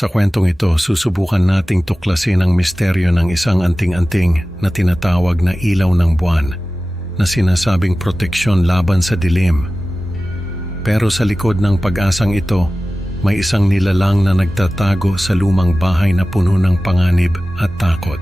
Sa kwentong ito, susubukan nating tuklasin ang misteryo ng isang anting-anting na tinatawag na ilaw ng buwan na sinasabing proteksyon laban sa dilim. Pero sa likod ng pag-asang ito, may isang nilalang na nagtatago sa lumang bahay na puno ng panganib at takot.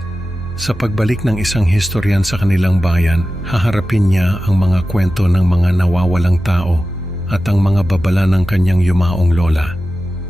Sa pagbalik ng isang historian sa kanilang bayan, haharapin niya ang mga kwento ng mga nawawalang tao at ang mga babala ng kanyang yumaong lola.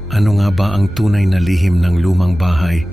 Ano nga ba ang tunay na lihim ng lumang bahay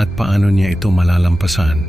at paano niya ito malalampasan?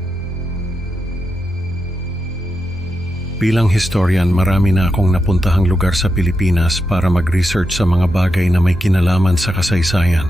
Bilang historian, marami na akong napuntahang lugar sa Pilipinas para mag-research sa mga bagay na may kinalaman sa kasaysayan.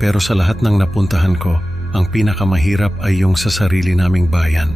Pero sa lahat ng napuntahan ko, ang pinakamahirap ay yung sa sarili naming bayan.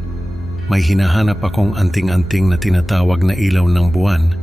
May hinahanap akong anting-anting na tinatawag na ilaw ng buwan.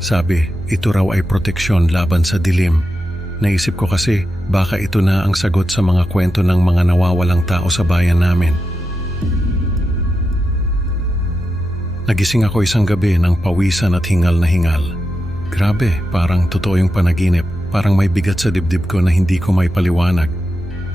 Sabi, ito raw ay proteksyon laban sa dilim. Naisip ko kasi baka ito na ang sagot sa mga kwento ng mga nawawalang tao sa bayan namin. Nagising ako isang gabi ng pawisan at hingal na hingal. Grabe, parang totoo yung panaginip. Parang may bigat sa dibdib ko na hindi ko may paliwanag.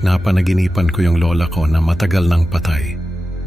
Napanaginipan ko yung lola ko na matagal nang patay.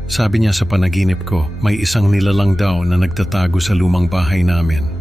Sabi niya sa panaginip ko, may isang nilalang daw na nagtatago sa lumang bahay namin.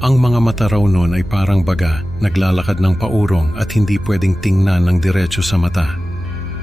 Ang mga mata raw noon ay parang baga, naglalakad ng paurong at hindi pwedeng tingnan ng diretso sa mata.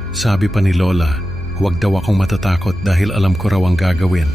Sabi pa ni Lola, huwag daw akong matatakot dahil alam ko raw ang gagawin.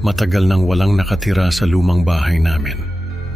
Matagal nang walang nakatira sa lumang bahay namin.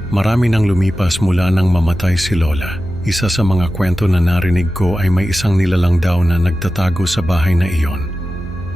Marami nang lumipas mula nang mamatay si Lola. Isa sa mga kwento na narinig ko ay may isang nilalang daw na nagtatago sa bahay na iyon.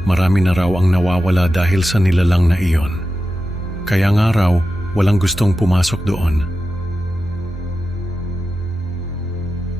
Marami na raw ang nawawala dahil sa nilalang na iyon. Kaya nga raw, walang gustong pumasok doon.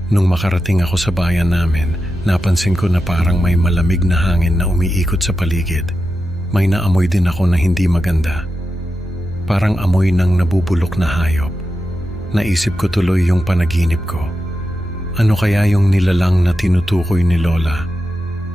Nung makarating ako sa bayan namin, napansin ko na parang may malamig na hangin na umiikot sa paligid. May naamoy din ako na hindi maganda. Parang amoy ng nabubulok na hayop. Naisip ko tuloy yung panaginip ko. Ano kaya yung nilalang na tinutukoy ni Lola?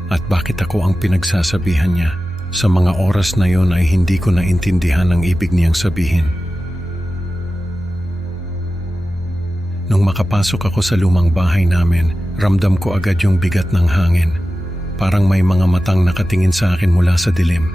At bakit ako ang pinagsasabihan niya? Sa mga oras na yon ay hindi ko naintindihan ang ibig niyang sabihin. Nung makapasok ako sa lumang bahay namin, ramdam ko agad yung bigat ng hangin. Parang may mga matang nakatingin sa akin mula sa dilim.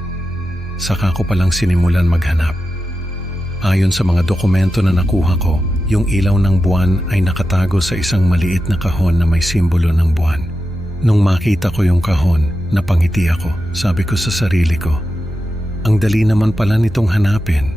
Saka ko palang sinimulan maghanap. Ayon sa mga dokumento na nakuha ko, yung ilaw ng buwan ay nakatago sa isang maliit na kahon na may simbolo ng buwan. Nung makita ko yung kahon, napangiti ako. Sabi ko sa sarili ko, ang dali naman pala nitong hanapin.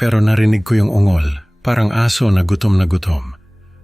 Pero narinig ko yung ungol, parang aso na gutom na gutom.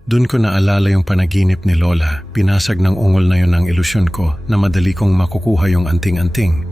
Doon ko naalala yung panaginip ni Lola, pinasag ng ungol na yun ang ilusyon ko na madali kong makukuha yung anting-anting.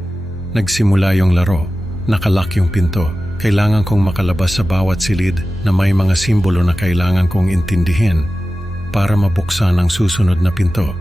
Nagsimula yung laro, nakalak yung pinto, kailangan kong makalabas sa bawat silid na may mga simbolo na kailangan kong intindihin para mabuksan ang susunod na pinto.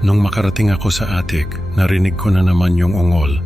Nung makarating ako sa attic, narinig ko na naman yung ungol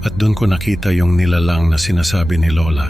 at doon ko nakita yung nilalang na sinasabi ni Lola.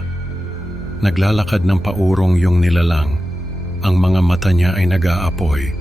Naglalakad ng paurong yung nilalang. Ang mga mata niya ay nag-aapoy.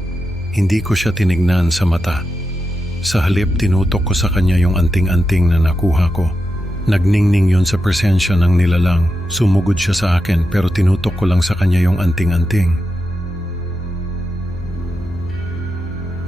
Hindi ko siya tinignan sa mata. Sa halip tinutok ko sa kanya yung anting-anting na nakuha ko. Nagningning yun sa presensya ng nilalang. Sumugod siya sa akin pero tinutok ko lang sa kanya yung anting-anting.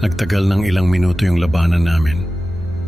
Nagtagal ng ilang minuto yung labanan namin.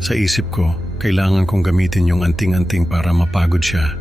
Sa isip ko, kailangan kong gamitin yung anting-anting para mapagod siya.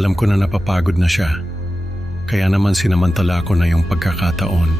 Alam ko na napapagod na siya. Kaya naman sinamantala ko na yung pagkakataon.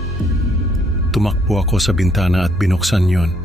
Tumakbo ako sa bintana at binuksan yon.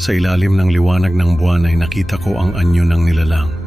Sa ilalim ng liwanag ng buwan ay nakita ko ang anyo ng nilalang.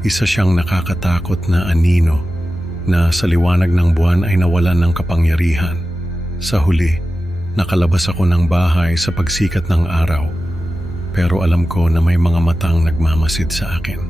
Isa siyang nakakatakot na anino na sa liwanag ng buwan ay nawalan ng kapangyarihan. Sa huli, nakalabas ako ng bahay sa pagsikat ng araw. Pero alam ko na may mga matang nagmamasid sa akin.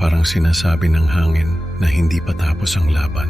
Parang sinasabi ng hangin na hindi pa tapos ang laban,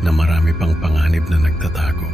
na marami pang panganib na nagtatago.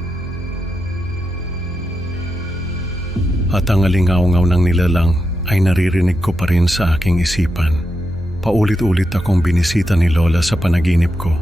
At ang alingaw-ngaw ng nilalang ay naririnig ko pa rin sa aking isipan. Paulit-ulit akong binisita ni Lola sa panaginip ko.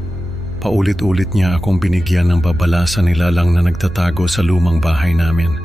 Paulit-ulit niya akong binigyan ng babala sa nilalang na nagtatago sa lumang bahay namin.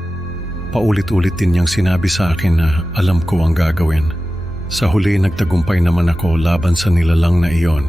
Paulit-ulit din niyang sinabi sa akin na alam ko ang gagawin. Sa huli nagtagumpay naman ako laban sa nilalang na iyon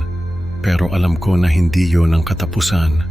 Pero alam ko na hindi yon ang katapusan.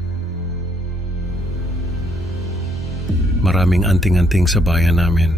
Maraming anting-anting sa bayan namin.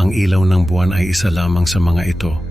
Ang ilaw ng buwan ay isa lamang sa mga ito.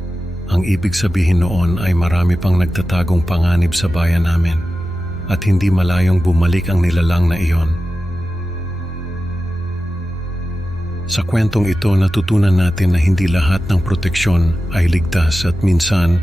Ang ibig sabihin noon ay marami pang nagtatagong panganib sa bayan namin at hindi malayong bumalik ang nilalang na iyon. Sa kwentong ito natutunan natin na hindi lahat ng proteksyon ay ligtas at minsan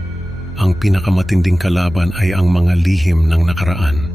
ang pinakamatinding kalaban ay ang mga lihim ng nakaraan.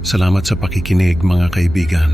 Salamat sa pakikinig mga kaibigan.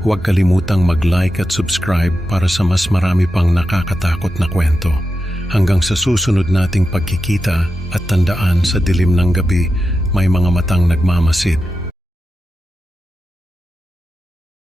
Huwag kalimutang mag-like at subscribe para sa mas marami pang nakakatakot na kwento. Hanggang sa susunod nating pagkikita at tandaan sa dilim ng gabi may mga matang nagmamasid